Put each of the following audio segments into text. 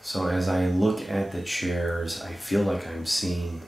So as I look at the chairs, I feel like I'm seeing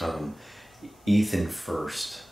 um, Ethan first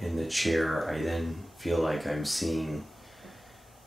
in the chair. I then feel like I'm seeing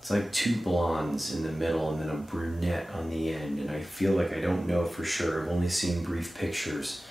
it's like two blondes in the middle and then a brunette on the end. And I feel like I don't know for sure. I've only seen brief pictures.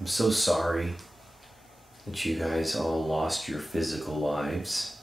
I'm so sorry that you guys all lost your physical lives.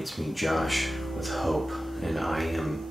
It's me Josh with Hope and I am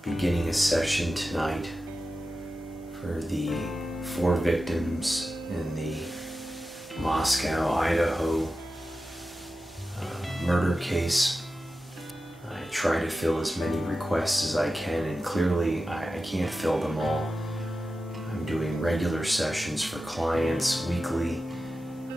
beginning a session tonight for the four victims in the Moscow, Idaho uh, murder case. I try to fill as many requests as I can and clearly I, I can't fill them all. I'm doing regular sessions for clients weekly,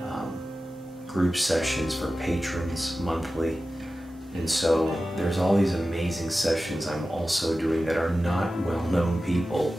um, group sessions for patrons monthly. And so there's all these amazing sessions I'm also doing that are not well-known people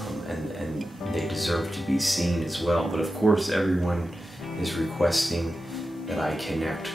um, and, and they deserve to be seen as well. But of course everyone is requesting that I connect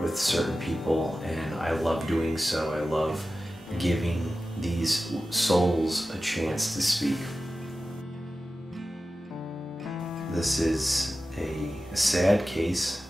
with certain people and I love doing so. I love giving these souls a chance to speak. This is a, a sad case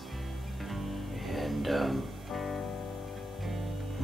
and um,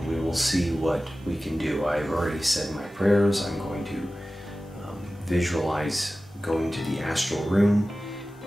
we will see what we can do. I've already said my prayers. I'm going to um, visualize going to the astral room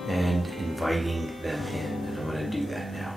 and inviting them in, and I'm going to do that now.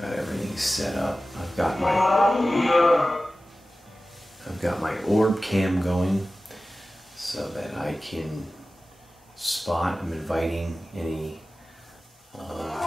Got everything set up. I've got my I've got my orb cam going so that I can spot. I'm inviting any uh,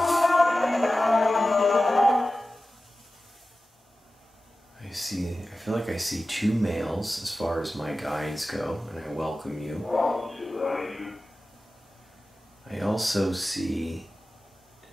I see, I feel like I see two males as far as my guides go, and I welcome you. I also see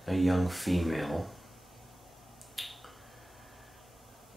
a young female,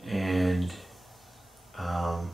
and um,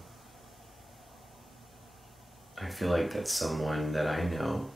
I feel like that's someone that I know.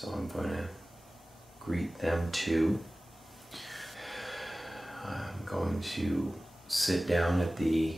So I'm going to greet them too. I'm going to sit down at the,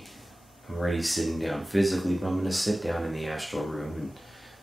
I'm already sitting down physically, but I'm going to sit down in the astral room and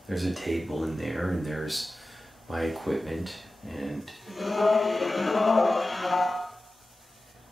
there's a table in there and there's my equipment and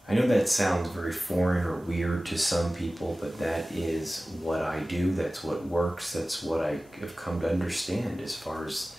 I know that sounds very foreign or weird to some people, but that is what I do. That's what works. That's what I have come to understand as far as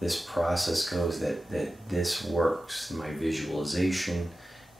this process goes, that, that this works. My visualization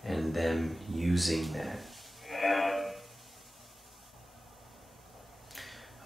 and them using that.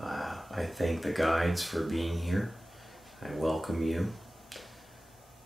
Uh, I thank the guides for being here. I welcome you.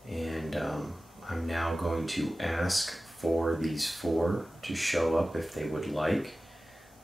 And um, I'm now going to ask for these four to show up if they would like.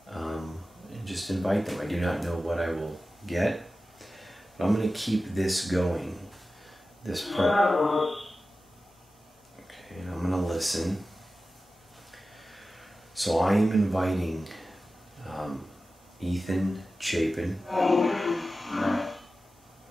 Um, and just invite them. I do not know what I will get, but I'm going to keep this going. This pro. Okay, and I'm going to listen. So I am inviting um, Ethan Chapin,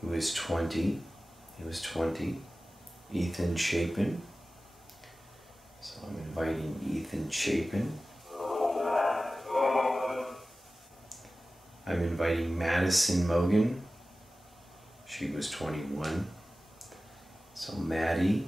who is 20. He was 20. Ethan Chapin. So I'm inviting Ethan Chapin. I'm inviting Madison Mogen. She was 21. So Maddie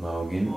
Mogen.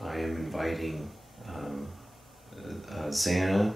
I am inviting um, uh, Xana.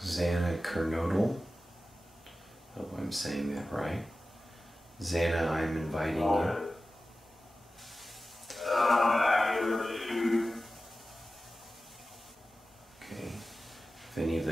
Xana Kernodle. Hope I'm saying that right. Xana, I'm inviting you.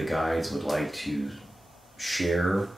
Guides would like to share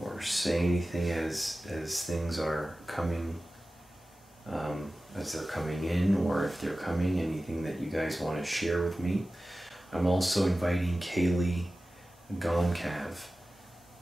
or say anything as as things are coming um, as they're coming in or if they're coming anything that you guys want to share with me I'm also inviting Kaylee Goncav,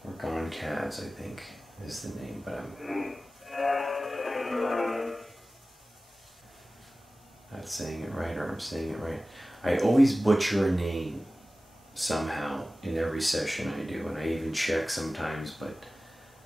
or Goncavs, I think is the name, but I'm not saying it right or I'm saying it right. I always butcher a name somehow in every session I do, and I even check sometimes, but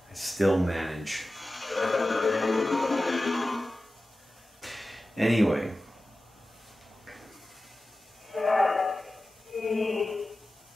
I still manage. Anyway.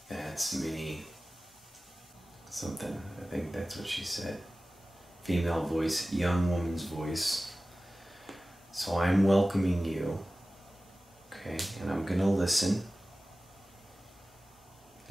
That's me. Something. I think that's what she said. Female voice, young woman's voice. So I'm welcoming you. Okay, and I'm to listen.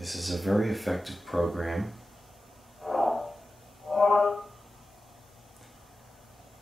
This is a very effective program.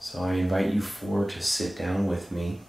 So I invite you four to sit down with me.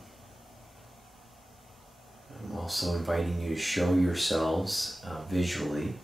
I'm also inviting you to show yourselves uh, visually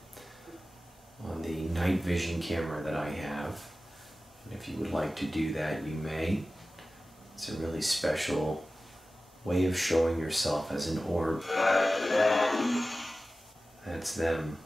on the night vision camera that I have. And if you would like to do that, you may. It's a really special way of showing yourself as an orb. That's them.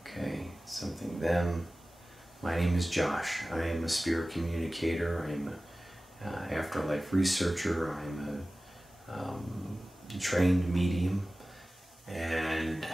Okay, something them. My name is Josh. I am a spirit communicator. I am an uh, afterlife researcher. I'm a um, trained medium. And,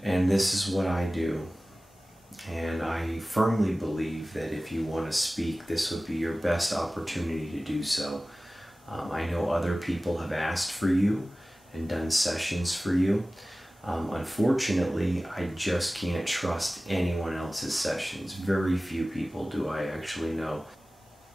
and this is what I do. And I firmly believe that if you want to speak, this would be your best opportunity to do so. Um, I know other people have asked for you and done sessions for you. Um, unfortunately, I just can't trust anyone else's sessions. Very few people do I actually know.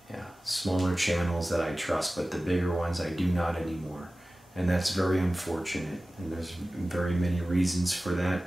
Yeah, smaller channels that I trust, but the bigger ones I do not anymore. And that's very unfortunate, and there's very many reasons for that.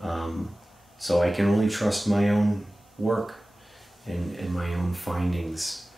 Um, so I can only trust my own work and, and my own findings.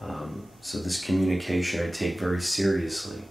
Um, so this communication I take very seriously.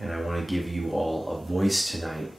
And I want to give you all a voice tonight.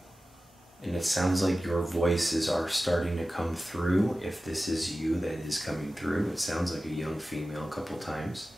And it sounds like your voices are starting to come through if this is you that is coming through. It sounds like a young female a couple times.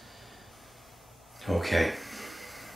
Okay.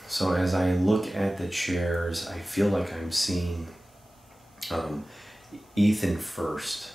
So as i look at the chairs i feel like i'm seeing um, ethan first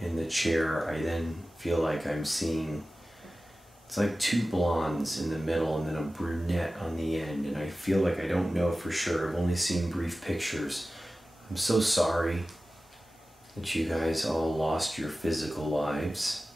in the chair. I then feel like i'm seeing it's like two blondes in the middle and then a brunette on the end and i feel like i don't know for sure i've only seen brief pictures I'm so sorry that you guys all lost your physical lives.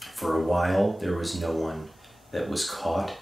For a while, there was no one that was caught,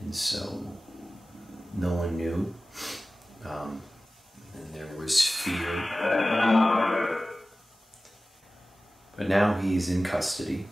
and so no one knew. Um, and there was fear. But now he's in custody.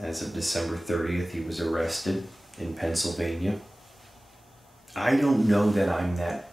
As of December 30th, he was arrested in Pennsylvania. I don't know that I'm that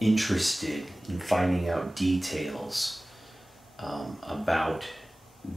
interested in finding out details um, about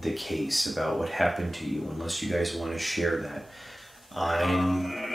the case, about what happened to you, unless you guys want to share that. I'm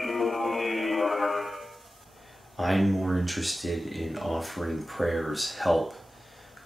I'm more interested in offering prayers, help,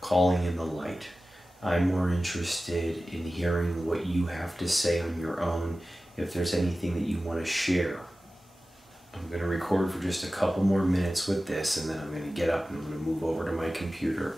calling in the light. I'm more interested in hearing what you have to say on your own if there's anything that you want to share. I'm going to record for just a couple more minutes with this and then I'm going to get up and I'm going to move over to my computer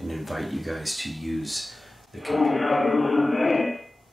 and invite you guys to use the, com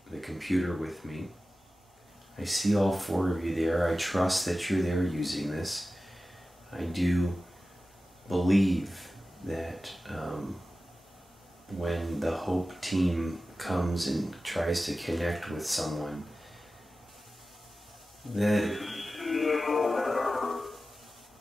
the computer with me. I see all four of you there. I trust that you're there using this. I do believe that um, when the Hope team comes and tries to connect with someone, that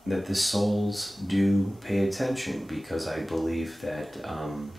that the souls do pay attention because I believe that um,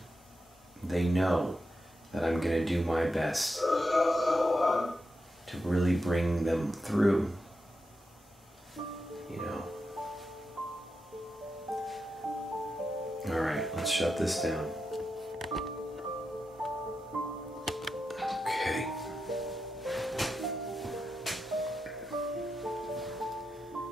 they know that I'm going to do my best to really bring them through. You know. All right, let's shut this down.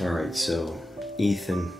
All right, so Ethan,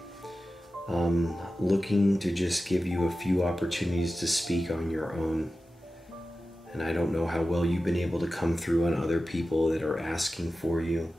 um, looking to just give you a few opportunities to speak on your own. And I don't know how well you've been able to come through on other people that are asking for you,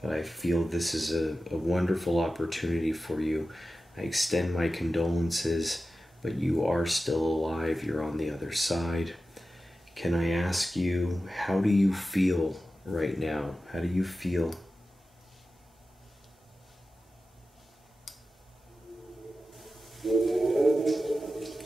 but I feel this is a, a wonderful opportunity for you. I extend my condolences, but you are still alive. You're on the other side. Can I ask you, how do you feel right now? How do you feel?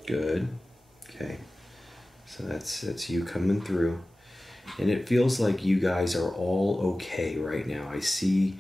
Good. Okay. So that's that's you coming through. And it feels like you guys are all okay right now. I see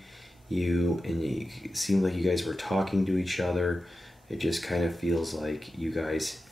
you and you it seemed like you guys were talking to each other. It just kind of feels like you guys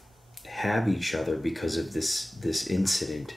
have each other because of this this incident.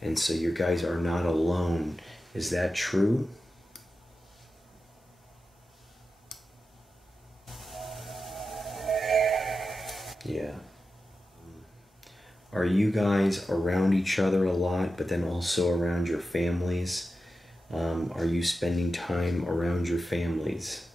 And so you guys are not alone. Is that true? Yeah. Are you guys around each other a lot, but then also around your families? Um, are you spending time around your families?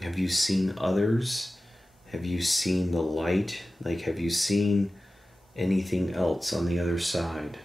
Have you seen others? Have you seen the light? Like, have you seen anything else on the other side?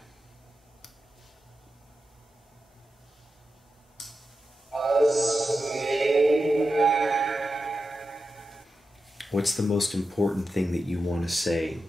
What's the most important thing that you want to say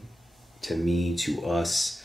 to me, to us?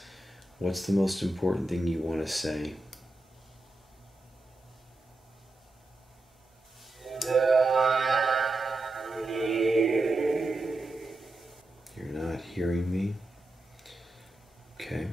What's the most important thing you want to say? You're not hearing me? Okay.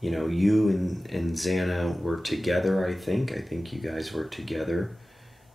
You know, you and, and Xana were together, I think. I think you guys were together.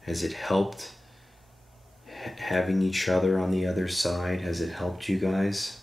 Has it helped having each other on the other side? Has it helped you guys?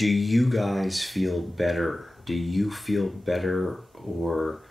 Do you guys feel better? Do you feel better or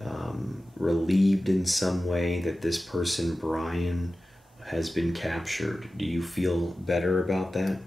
um, relieved in some way that this person, Bryan, has been captured? Do you feel better about that?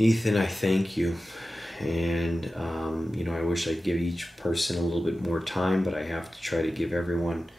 Ethan, I thank you. And, um, you know, I wish I'd give each person a little bit more time, but I have to try to give everyone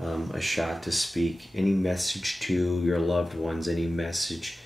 um, a shot to speak. Any message to your loved ones, any message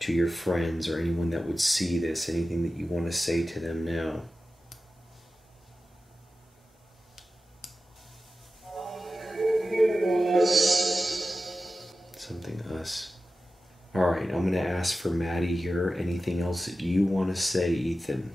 to your friends, or anyone that would see this, anything that you want to say to them now? I'm going to ask for Maddie here. Anything else that you want to say, Ethan?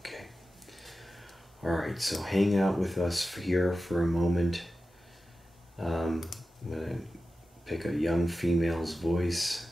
Okay. All right, so hang out with us here for a moment. Um, I'm going to pick a young female's voice.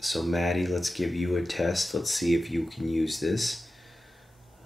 So, Maddie, let's give you a test. Let's see if you can use this.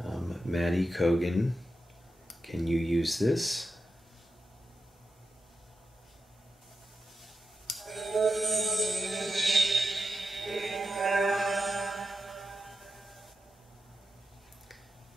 Um, Maddie Kogan, can you use this?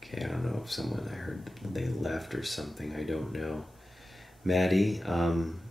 Okay, I don't know if someone I heard they left or something. I don't know. Maddie, um,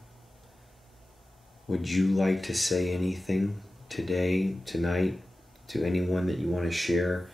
would you like to say anything today, tonight, to anyone that you want to share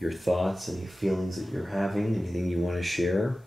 your thoughts, any feelings that you're having, anything you want to share?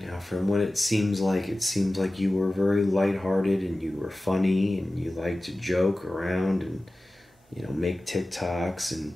Now, from what it seems like, it seems like you were very lighthearted and you were funny and you liked to joke around and, you know, make TikToks and,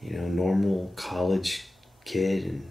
you know, normal college kid. And,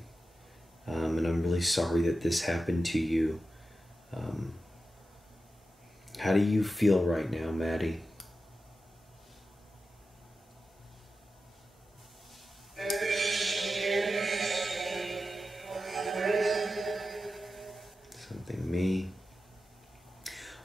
um, and I'm really sorry that this happened to you. Um, how do you feel right now, Maddie? something me.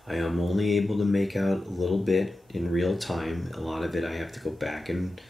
I am only able to make out a little bit in real time. A lot of it I have to go back and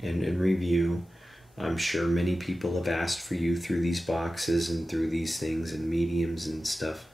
and, and review. I'm sure many people have asked for you through these boxes and through these things and mediums and stuff.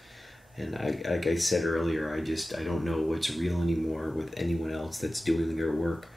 And I, like I said earlier, I just I don't know what's real anymore with anyone else that's doing their work.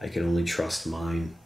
I can only trust mine.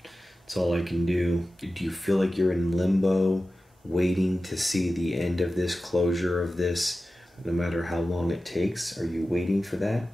It's all I can do. Do you feel like you're in limbo, waiting to see the end of this closure of this, no matter how long it takes? Are you waiting for that?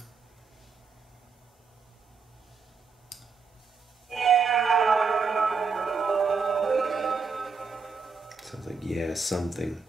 Sounds like, yeah, something.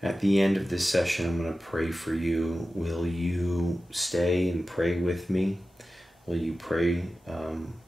At the end of this session, I'm going to pray for you. Will you stay and pray with me? Will you pray? Um,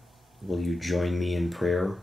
will you join me in prayer?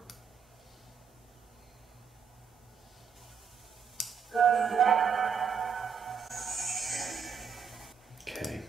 Okay.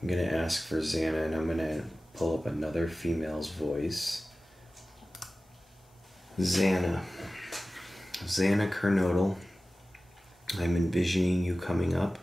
I'm going to ask for Xana and I'm going to pull up another female's voice. Xana. Xana Kernodle. I'm envisioning you coming up.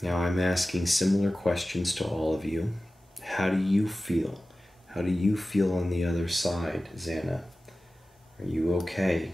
Now I'm asking similar questions to all of you. How do you feel? How do you feel on the other side, Xana? Are you? Okay,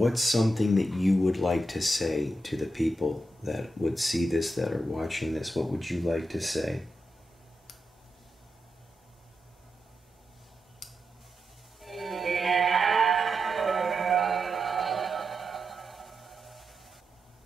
what's something that you would like to say to the people that would see this, that are watching this? What would you like to say?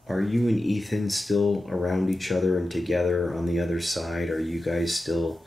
Are you and Ethan still around each other and together on the other side? Are you guys still?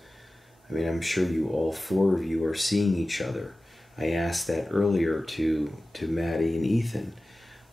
I mean, I'm sure you all four of you are seeing each other. I asked that earlier to to Maddie and Ethan,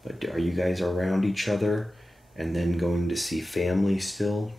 but are you guys around each other and then going to see family still?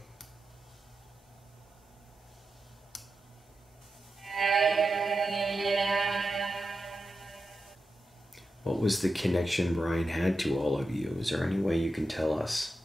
What was the connection Bryan had to all of you? Is there any way you can tell us?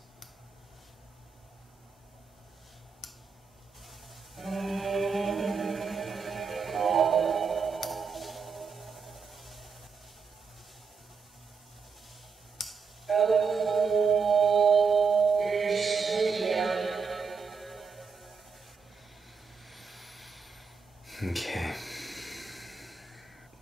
Okay.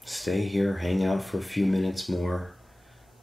Stay here, hang out for a few minutes more.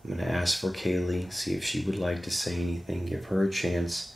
I'm going to ask for Kaylee, see if she would like to say anything, give her a chance.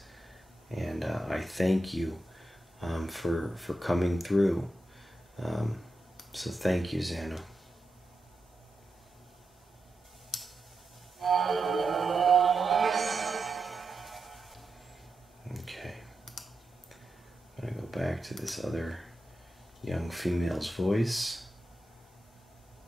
And uh, I thank you um, for, for coming through. Um, so thank you, Xana. Okay. I'm going to go back to this other young female's voice.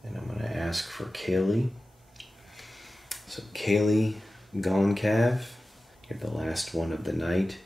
And I'm going to ask for Kaylee. So, Kaylee Goncav, you're the last one of the night.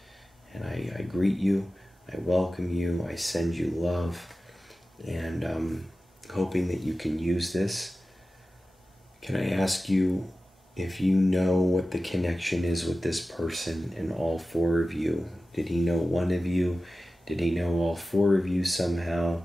And I, I greet you, I welcome you, I send you love. And um, hoping that you can use this. Can I ask you if you know what the connection is with this person and all four of you? Did he know one of you? Did he know all four of you somehow?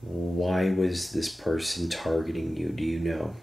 Why was this person targeting you? Do you know?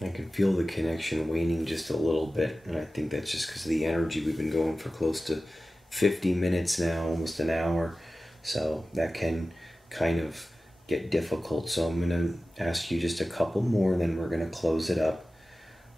I can feel the connection waning just a little bit, and I think that's just because of the energy. We've been going for close to 50 minutes now, almost an hour, so that can kind of get difficult. So I'm going to ask you just a couple more, then we're going to close it up.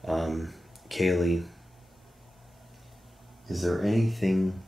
Um, Kaylee, is there anything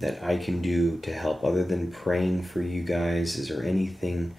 that I can do to help other than praying for you guys? Is there anything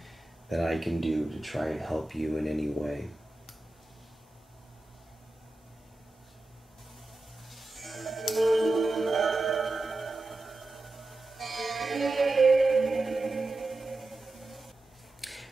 that I can do to try and help you in any way?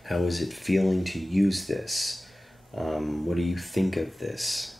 How is it feeling to use this? Um, what do you think of this?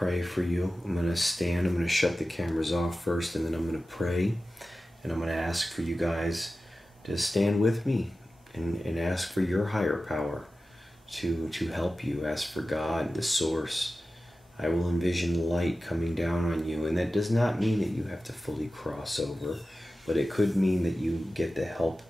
Pray for you. I'm going to stand. I'm going to shut the cameras off first, and then I'm going to pray. And I'm going to ask for you guys to stand with me and, and ask for your higher power to, to help you. Ask for God, the source. I will envision light coming down on you. And that does not mean that you have to fully cross over, but it could mean that you get the help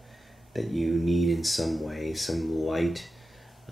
that you need in some way, some light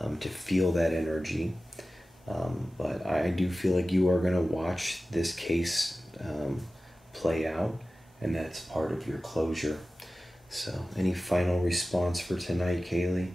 um, to feel that energy. Um, but I do feel like you are going to watch this case um, play out, and that's part of your closure. So, any final response for tonight, Kaylee?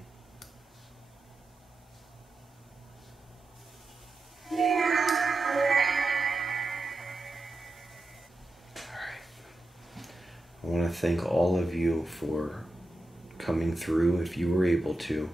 I want to thank all of you for coming through if you were able to.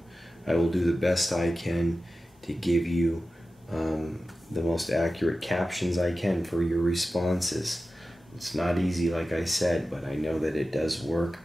I will do the best I can to give you um, the most accurate captions I can for your responses. It's not easy, like I said, but I know that it does work.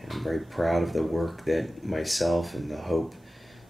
And I'm very proud of the work that myself and the Hope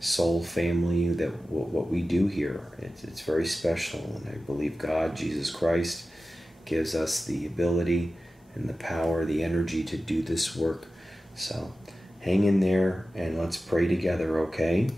Soul family, that what we do here, it's, it's very special. And I believe God, Jesus Christ, gives us the ability and the power, the energy to do this work. So hang in there and let's pray together, okay?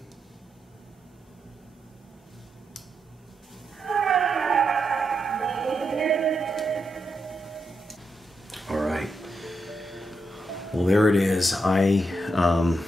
There it is. I um,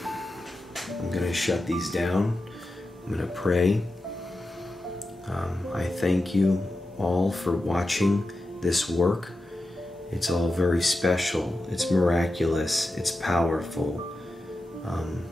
I'm gonna shut these down. I'm gonna pray. Um, I thank you all for watching this work. It's all very special. It's miraculous. It's powerful. Um,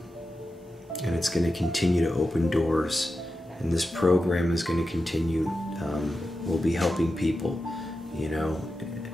and it's going to continue to open doors. And this program is going to continue. Um, we'll be helping people. You know,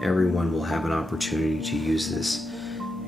everyone will have an opportunity to use this.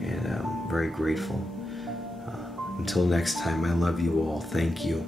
And I'm very grateful. Uh, until next time, I love you all. Thank you.